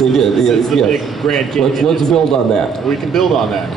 We did, yeah, the yeah. Grand Canyon. Let's, let's build on that. We can build on that.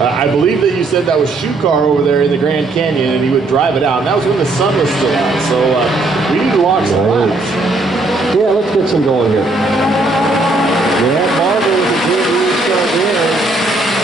Uh, I believe that you said that was shoe car over there in the Grand Canyon, and he would drive it out. And that was when the sun was still out. So uh, we need to lock some Right. laps. Yeah, let's get some going here. Yeah, Barber with a good restart there.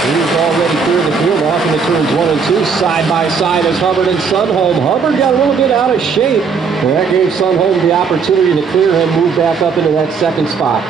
He's already cleared the turns one and two. Side by side as Hubbard and Sunholm. Hubbard got a little bit out of shape. And that gave Sunholm the opportunity to clear him, move back up into that second spot.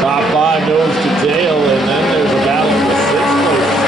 Top five goes to Dale, and then there's a battle for the sixth place.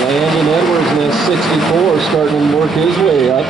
Landon Edwards in that 64 starting to work his way up.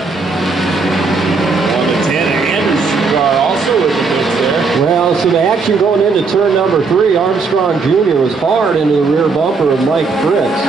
On the 10, Andrews shoe car also in the mix there. Well, some action going into turn number three. Armstrong Jr. was hard into the rear bumper of Mike Fritz.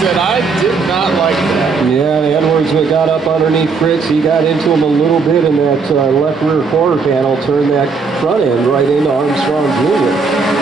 Said, I did not like that. Yeah, Edwards got up underneath Fritz. He got into him a little bit in that uh, left rear quarter panel, turned that front end right into Armstrong Jr.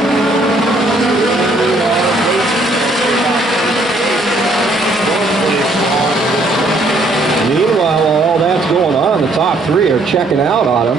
three are checking out on him.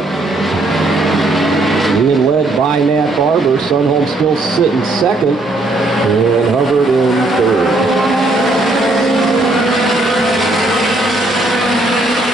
Being led by Nat Barber, Sunholm still sitting second, and Hubbard in third.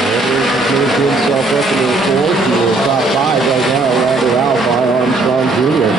Edwards has moved himself up into the fourth, and the top five right now are rounded out by Armstrong Jr.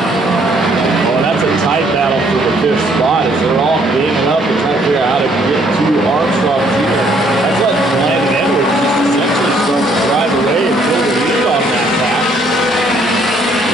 Oh, that's a tight battle for the fifth spot as they're all ganging up and trying to figure out how to get to Armstrong Jr. That's what Landon Edwards just essentially starts to drive away and pull the lead on that pack.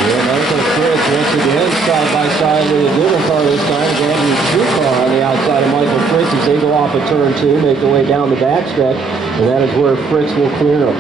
Yeah, Michael Fritz once again side with a different car this time. Andrew car on the outside of Michael Fritz as they go off a turn two, make their way down the backstretch, and that is where Fritz will clear them.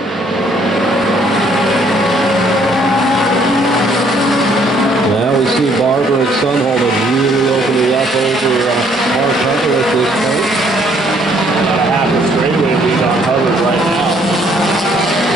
Now we see Barber and Sunholm have really opening up over uh, Mark Hunter at this point. About a half a straightaway lead on Hubbard right now.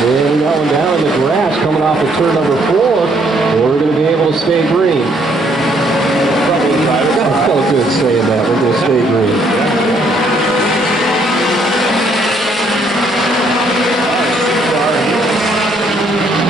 And we got one down in the grass coming off of turn number four. We're going to be able to stay green. Trouble driver. I felt good saying that. We're going to stay green.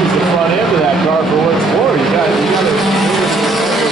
The front end of that car for what it's for. You got, you got to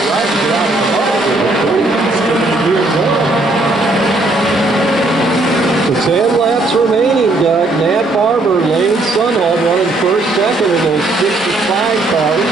right to get out of the bubble. It's giving you years old. So 10 laps remaining, Doug. Nat Barber, Lane Sunholm running first, second in those 65 cars.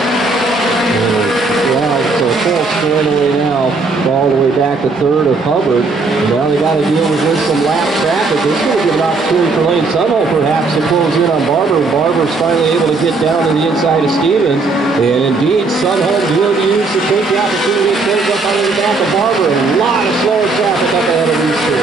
Yeah, full straightaway now, all the way back to third of Hubbard. Now they got to deal with some lap traffic. Is going to give an opportunity for Lane Sunholm perhaps to close in on Barber. Barber's finally able to get down to the inside of Stevens. And indeed, Sunholm will use to take the opportunity to close up under the back of Barber. A lot of slower traffic up ahead of these two.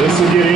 This will get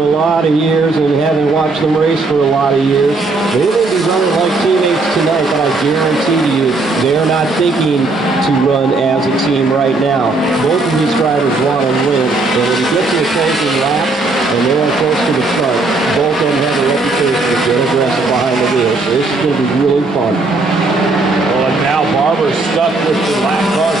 a lot of years and having watched them race for a lot of years, they may be running like teammates tonight, but I guarantee you they're not thinking to run as a team right now. Both of these drivers want to win, and when you get to the closing laps and they are close to the front, both of them have a reputation to get aggressive behind the wheel. So this is going to be really fun. Well, and now Barber's stuck with the lap cars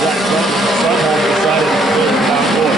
front. Sunholm decided to put down four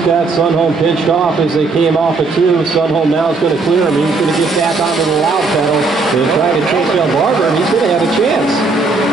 He's got Sunholm pinched off as they came off a two. Sunholm now is going to clear him. He's going to get back onto the loud pedal and try to chase down Barber, and he's going to have a chance.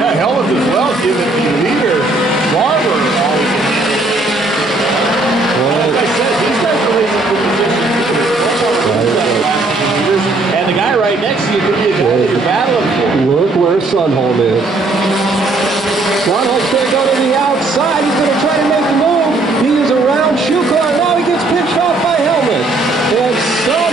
Yeah, Helmuth as well, giving the leader Barber. Well, I said, these guys are racing for position. And the guy right next to you could be a guy that. Look where Sunholm is.